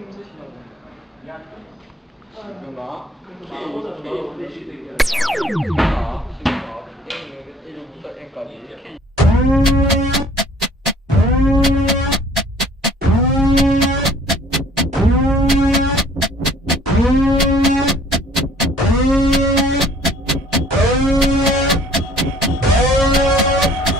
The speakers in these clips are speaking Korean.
신경 쓰시냐고. 미안. 그런가?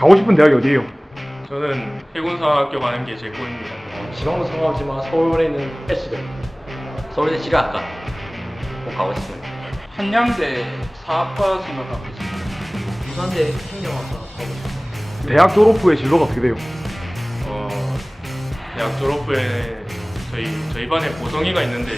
가고 싶은 대학이 어디예요? 저는 해군사학교 가는 게 제 꿈입니다. 어, 지방도 상관없지만 서울에 있는 S대 서울대 지리학과 꼭 가고 싶습니다. 한양대 사학과 생각하고 있습니다. 부산대 행정학과 가고 싶습니다. 대학 졸업 후에 진로가 어떻게 돼요? 어, 대학 졸업 후에 저희 저희 반에 보성이가 있는데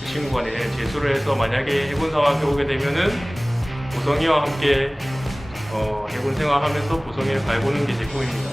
그 친구가 내년 재수를 해서 만약에 해군사학교 오게 되면은 보성이와 함께 어, 해군 생활하면서 보성이를 갈고는 게 제 꿈입니다.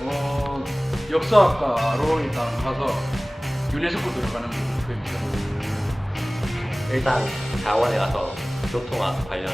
어, 역사학과로 일단 가서 유네스코 들어가는 목표입니다. 일단 대학원에 가서 교통학 관련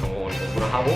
전공을 공부를 하고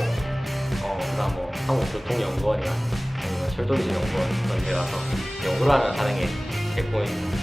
어, 그다음 뭐 한국교통연구원이나 아니면 철도기술연구원 그런 데 가서 연구를 하면 하는 게제 꿈입니다.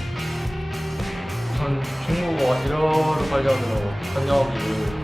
우선 중국어 1어를 관련으로 현역 일을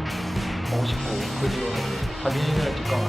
하고 싶고 그 뒤로는 사진을 찍거나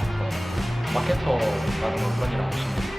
마케터라는 그런 일을 하고 싶습니다.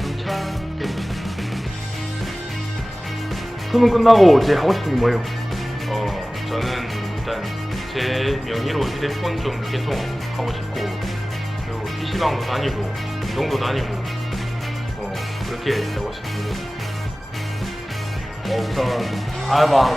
경찰 되고 싶습니다. 수능 끝나고 제일 하고 싶은 게 뭐예요? 어, 저는 일단 제 명의로 휴대폰 좀 개통하고 싶고 그리고 PC방도 다니고 운동도 다니고 어, 그렇게 되고 싶습니다. 어, 우선 알바하고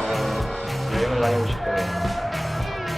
여행을 다니고 싶고요.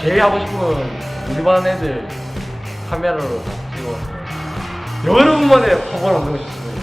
제일 하고 싶은 건 우리 반 애들 카메라로 다 찍어서 여름 만에 화보 만들고 싶습니다.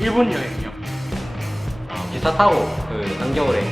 일본 여행이요. 어, 기차 타고 그 한겨울에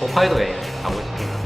홋카이도에 가고 싶습니다.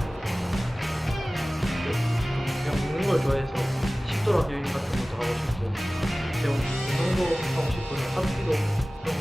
그냥 먹는 걸 좋아해서 식도락 여행 같은 것도 하고 싶고 그냥 운동도 하고 싶고 합기도 그런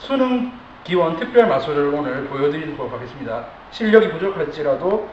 수능 기원 특별 마술을 오늘 보여드리도록 하겠습니다. 실력이 부족할지라도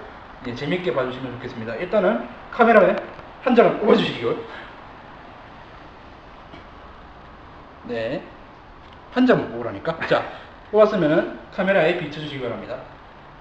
예, 재밌게 봐주시면 좋겠습니다. 일단은 카메라에 한 장을 뽑아주시고요. 네. 한 장을 뽑으라니까. 자, 뽑았으면 카메라에 비춰주시기 바랍니다.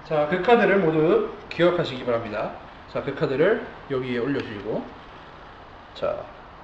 자, 그 카드를 모두 기억하시기 바랍니다. 자, 그 카드를 여기에 올려주시고, 자,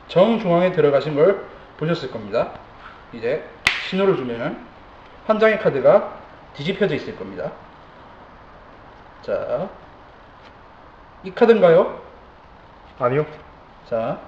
정중앙에 들어가신 걸 보셨을 겁니다. 이제 신호를 주면은 한 장의 카드가 뒤집혀져 있을 겁니다. 자, 이 카드인가요? 아니요. 자,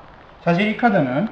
사실 이 카드는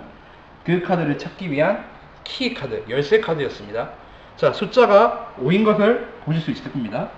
그 카드를 찾기 위한 키 카드, 열쇠 카드였습니다. 자, 숫자가 5인 것을 보실 수 있을 겁니다.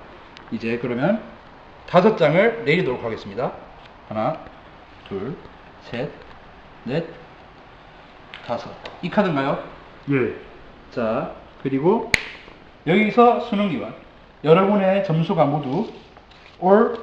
이제 그러면 다섯 장을 내리도록 하겠습니다. 하나, 둘, 셋, 넷, 다섯. 이 카드인가요? 예. 자, 그리고 여기서 수능 기간. 여러분의 점수가 모두 올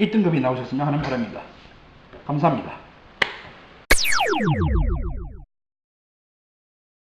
1등급이 나오셨으면 하는 바람입니다. 감사합니다.